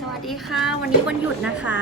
สวัสดีค่ะ วันนี้วันหยุดนะคะ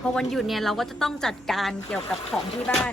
พอวันหยุดเนี่ยเราก็จะต้องจัดการเกี่ยวกับของที่บ้าน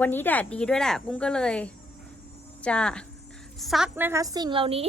วันนี้แดดดีด้วยแหละกุ้งก็เลย จะซักนะคะ สิ่งเหล่านี้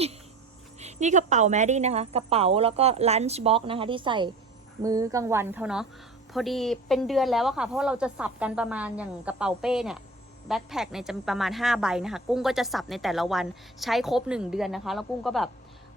นี่กระเป๋าแมดดี้นะคะ กระเป๋าแล้วก็ลันช์บ็อกนะคะที่ใส่มื้อกลางวันเขาเนาะพอดีเป็นเดือนแล้วอะค่ะ เพราะว่าเราจะสับกันประมาณอย่างกระเป๋าเป้เนี่ย แบ็คแพคเนี่ยจะประมาณ 5 ใบนะคะ กุ้งก็จะสับในแต่ละวันใช้ครบ 1 เดือนนะคะ แล้วกุ้งก็แบบ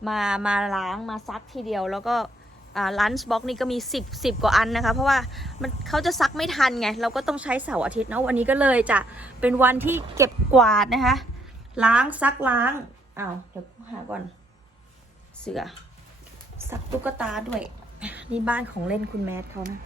มามาล้างมาซักทีเดียวแล้วก็อ่าลันช์บ็อกนี่ก็มี 10 10 กว่าอันนะคะ เพราะว่ามันเขาจะซักไม่ทันไง เราก็ต้องใช้เสาร์อาทิตย์เนาะวันนี้ก็เลยจะเป็นวันที่เก็บกวาดนะคะ ล้างซักล้างอ้าวเดี๋ยวหาก่อน เสือซักตุ๊กตาด้วย นี่บ้านของเล่นคุณแมทเขานะ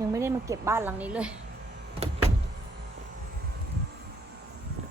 ยังไม่ได้มาเก็บบ้านหลังนี้เลย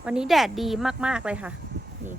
วันนี้แดดดีมาก ๆ เลยค่ะ นี่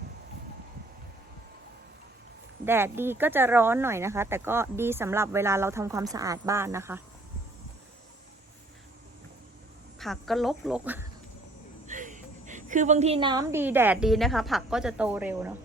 แดดดีก็จะร้อนหน่อยนะคะ แต่ก็ดีสำหรับเวลาเราทำความสะอาดบ้านนะคะ ผักก็ลกลกคือบางทีน้ำดีแดดดีนะคะ ผักก็จะโตเร็วเนาะ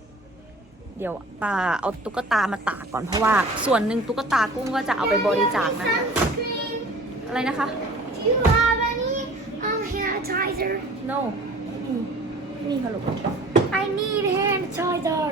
เดี๋ยวปาเอาตุ๊กตามาตากก่อนเพราะว่า ส่วนหนึ่งตุ๊กตากุ้งก็จะเอาไปบริจาคนะคะ อะไรนะคะ Do you have any um hand sanitizer? no นี่นี่ค่ะลูก I need hand sanitizer.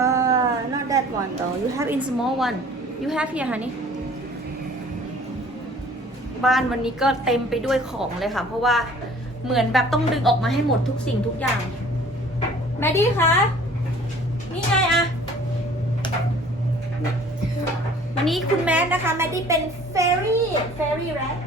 uh not that one though you have in small one you have here honey บ้านวันนี้ก็เต็มไปด้วยของเลยค่ะ เพราะว่าเหมือนแบบต้องดึงออกมาให้หมดทุกสิ่งทุกอย่าง แมดดี้คะนี่ไงอะวันนี้คุณแมทนะคะ แมดดี้เป็นเฟรี่เฟรี่แรด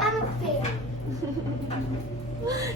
I'm a fairy.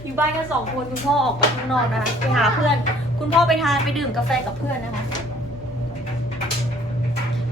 อยู่บ้านกันสองคนคุณพ่อออกไปข้างนอกนะคะไปหาเพื่อน คุณพ่อไปทานไปดื่มกาแฟกับเพื่อนนะคะ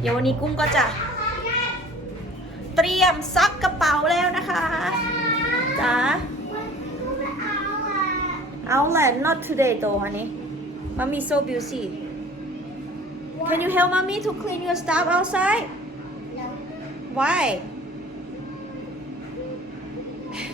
เดี๋ยววันนี้กุ้งก็จะ เตรียมซักกระเป๋าแล้วนะคะจ้า outlet not today though honey mommy so busy can you help mommy to clean your stuff outside No. why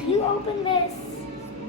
You open this.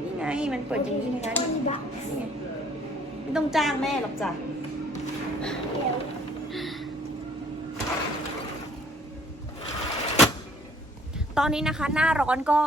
นี่ไงมันเปิดอย่างนี้นะคะ Twenty bucks. นี่ไงไม่ต้องจ้างแม่หรอกจ้ะ Ew. ตอนนี้นะคะ หน้าร้อนก็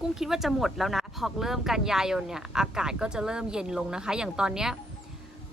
กุ้งคิดว่าจะหมดแล้วนะ พอเริ่มกันยายนเนี่ย อากาศก็จะเริ่มเย็นลงนะคะ อย่างตอนเนี้ย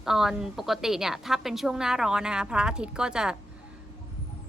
ตอนปกติเนี่ย ถ้าเป็นช่วงหน้าร้อนนะคะพระอาทิตย์ก็จะ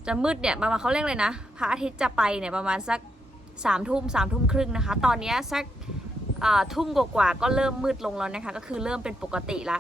จะมืดเนี่ยประมาณเขาเรียกเลยนะ พระอาทิตย์จะไปเนี่ยประมาณสักสามทุ่มสามทุ่มครึ่งนะคะ ตอนเนี้ยสักอ่า ทุ่มกว่าก็เริ่มมืดลงแล้วนะคะ ก็คือเริ่มเป็นปกติละ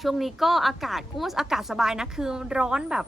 ช่วงนี้ก็อากาศกุ้งว่าอากาศสบายนะคือร้อนแบบ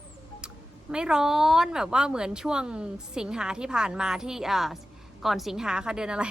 ไม่ร้อนแบบว่าเหมือนช่วงสิงหาที่ผ่านมาที่ก่อนสิงหาค่ะเดือนอะไร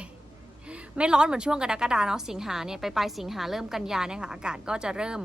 ไม่ร้อนเหมือนช่วงกรกฎาเนาะสิงหาเนี่ยไปปลายสิงหาเริ่มกันยาเนี่ยค่ะอากาศก็จะเริ่ม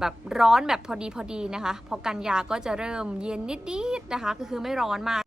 แบบร้อนแบบพอดีพอดีนะคะ พอกันยาก็จะเริ่มเย็นนิดๆนะคะ ก็คือไม่ร้อนมาก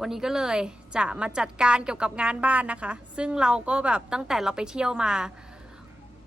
วันนี้ก็เลยจะมาจัดการเกี่ยวกับงานบ้านนะคะ ซึ่งเราก็แบบตั้งแต่เราไปเที่ยวมา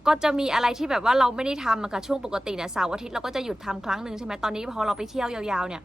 ก็จะมีอะไรที่แบบว่าเราไม่ได้ทำอะค่ะช่วงปกติเนี่ยเสาร์อาทิตย์เราก็จะหยุดทำครั้งหนึ่งใช่ไหมตอนนี้พอเราไปเที่ยวยาวๆเนี่ย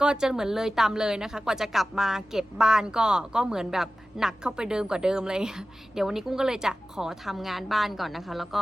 ก็จะเหมือนเลยตามเลยนะคะ กว่าจะกลับมาเก็บบ้านก็ก็เหมือนแบบหนักเข้าไปเดิมกว่าเดิมเลย เดี๋ยววันนี้กุ้งก็เลยจะขอทำงานบ้านก่อนนะคะ แล้วก็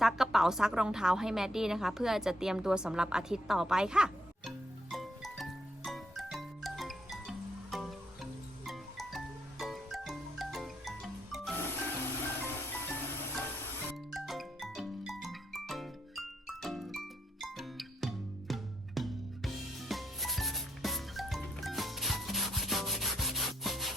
ซักกระเป๋าซักรองเท้าให้แมดดี้นะคะ เพื่อจะเตรียมตัวสำหรับอาทิตย์ต่อไปค่ะ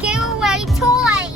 Give away toys.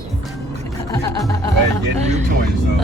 Hey, get new toys though.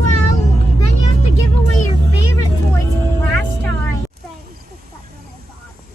Well, then you have to give away your favorite toys from last time. Thanks for that little body.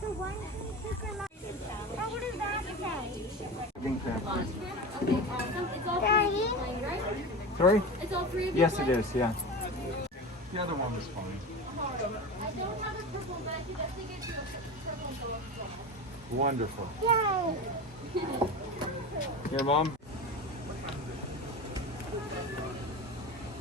So why don't you take your license? Oh, what does that say? Think that- Daddy? Sorry? Yes, it is. Yeah. The other one was fine. Wonderful. Yay! Here, Mom.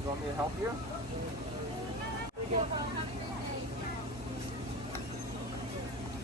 You want me to help you?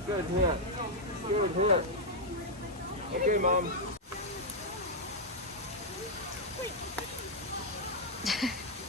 Good hit. Good hit. Okay, Mom.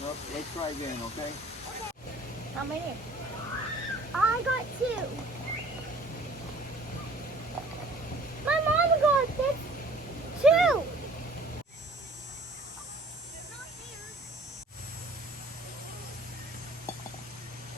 let's, let's try again, okay? How many? I got two. My mom got this two.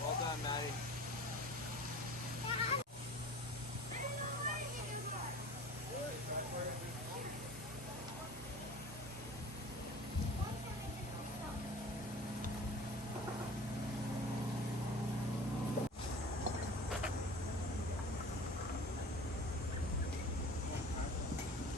Well done, Maddie.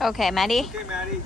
Okay, Maddie. Okay, Maddie.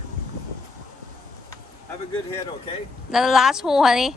Have a good hit, okay? The last hole, honey.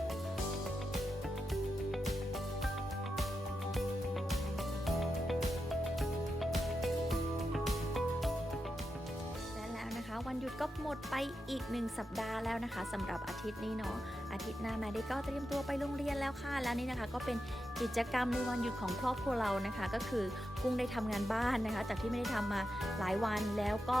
วันหยุดก็หมดไปอีกหนึ่งสัปดาห์แล้วนะคะสำหรับอาทิตย์นี้เนาะอาทิตย์หน้าแม่ได้ก็เตรียมตัวไปโรงเรียนแล้วค่ะ แล้วนี่นะคะก็เป็นกิจกรรมในวันหยุดของครอบครัวเรานะคะ ก็คือกุ้งได้ทำงานบ้านนะคะ จากที่ไม่ได้ทำมาหลายวันแล้วก็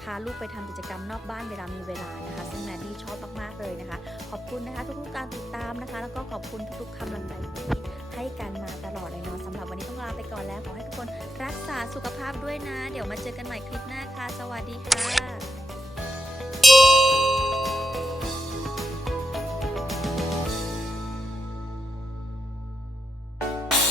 พาลูกไปทำกิจกรรมนอกบ้านเวลามีเวลานะคะ ซึ่งแมดดี้ชอบมาก ๆ เลยนะคะ ขอบคุณนะคะ ทุกๆการติดตามนะคะ แล้วก็ขอบคุณทุกๆกำลังใจที่ให้กันมาตลอดเลยเนาะสำหรับวันนี้ต้องลาไปก่อนแล้ว ขอให้ทุกคน สุขภาพด้วยนะ เดี๋ยวมาเจอกันใหม่คลิปหน้าค่ะ สวัสดีค่ะ